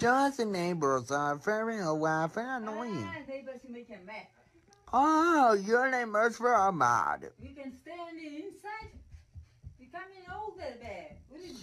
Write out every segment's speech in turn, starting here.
Just the neighbors are very aware, very annoying. Ah, neighbors make a mess. Oh, your neighbors very mad. You can stand inside. Becoming older there. What are you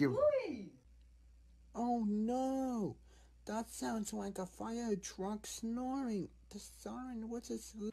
doing? Oh no, that sounds like a fire truck snoring. The siren was asleep.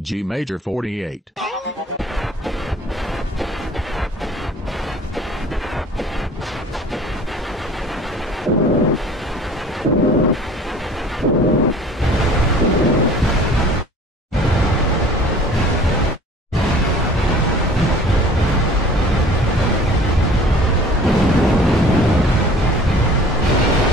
G major 48.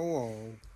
Hello.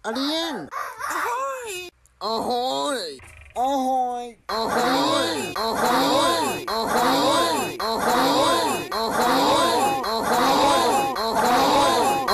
At the end. Ahoy! Ahoy! Ahoy! Ahoy! Ahoy! Ahoy! Ahoy!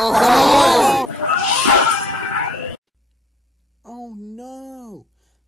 Ahoy! Oh no!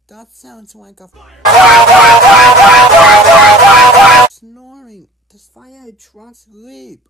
That sounds like a snoring. Does fire truck sleep?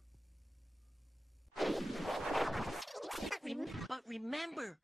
remember.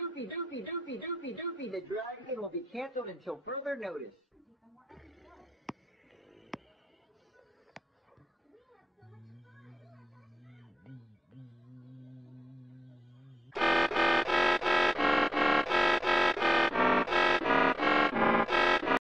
Toothy, Toothy, Toothy, Toothy, Toothy, the dragon will be canceled until further notice.